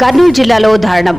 కర్నూలు జిల్లాలో దారుణం.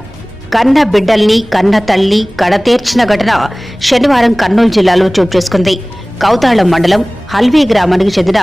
కన్న బిడ్డల్ని కన్న తల్లి కడతేర్చిన ఘటన శనివారం కర్నూలు జిల్లాలో చోటు చేసుకుంది. కౌతాళం మండలం హల్వీ గ్రామానికి చెందిన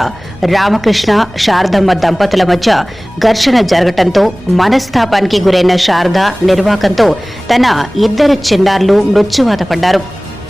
రామకృష్ణ శారదమ్మ దంపతుల మధ్య ఘర్షణ జరగటంతో మనస్తాపానికి గురైన శారద నిర్వాకంతో తన ఇద్దరు చిన్నారులు మృత్యువాత పడ్డారు.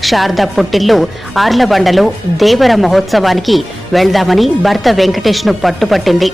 శారద పుట్టిల్లు ఆర్లబండలో దేవర మహోత్సవానికి వెళ్దామని భర్త వెంకటేష్ను పట్టుపట్టింది.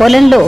పొలంలో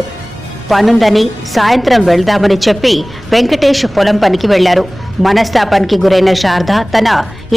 పనుందని సాయంత్రం వెళ్దామని చెప్పి వెంకటేష్ పొలం పనికి వెళ్ళారు మనస్తాపానికి గురైన శారద తన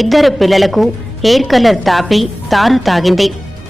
ఇద్దరు పిల్లలకు హెయిర్ కలర్ తాపి తాను తాగింది.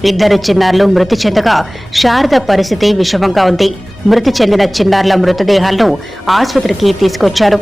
ఇద్దరు చిన్నారులు మృతి చెందగా శారద పరిస్థితి విషమంగా ఉంది. మృతి చెందిన చిన్నారుల మృతదేహాలను ఆసుపత్రికి తీసుకొచ్చారు.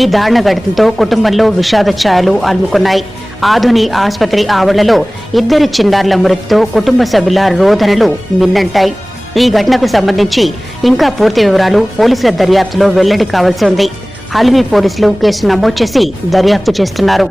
ఈ దారుణ ఘటనతో కుటుంబంలో విషాద ఛాయలు అలుముకున్నాయి. ఆధుని ఆసుపత్రి ఆవరణలో ఇద్దరి చిన్నారుల మృతితో కుటుంబ సభ్యుల రోదనలు మిన్నంటాయి. ఈ ఘటనకు సంబంధించి ఇంకా పూర్తి వివరాలు పోలీసుల దర్యాప్తులో వెల్లడి కావాల్సి ఉంది. హల్మీ పోలీసులు కేసు నమోదు చేసి దర్యాప్తు చేస్తున్నారు.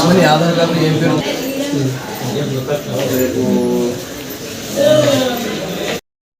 అవును ఆధార్ కార్డు ఏం పేరు?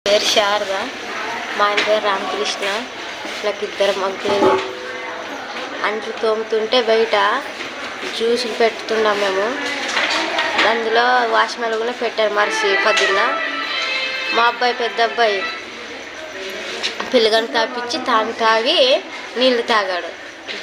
పేరు శారద. మా ఆయన పేరు రామకృష్ణ. నాకు ఇద్దరు మగ్గులు అంట్లు తోముతుంటే బయట జ్యూసులు పెట్టుతున్నాం మేము. అందులో వాష్మెల్ కూడా పెట్టారు మరిసి పొద్దున్న మా అబ్బాయి పెద్ద అబ్బాయి. పిల్లగాని తాపించి తాను తాగి నీళ్ళు తాగాడు.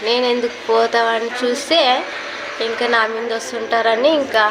నేను ఎందుకు పోతామని చూస్తే ఇంకా నా మీద వస్తుంటారని ఇంకా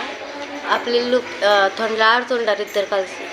ఆ పిల్లలు తొండలాడుతుంటారు ఇద్దరు కలిసి.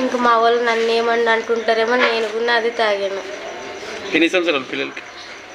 ఇంకా మా వాళ్ళు నన్ను ఏమన్నా అంటుంటారేమో నేను కూడా అది తాగాను. ఎన్ని సంవత్సరాలు పిల్లలకి?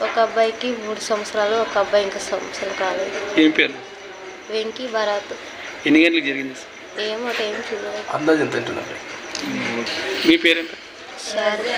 ఒక అబ్బాయికి మూడు సంవత్సరాలు ఒక అబ్బాయి ఇంకా సంవత్సరం కాలేదు. ఏం పేరు? వెంకీ భరత్ ఎన్ని గంటలకు జరిగింది? ఏమో ఏం చూడలేదు. అందాజు ఎంత మీ పేరేం పేరు శారద.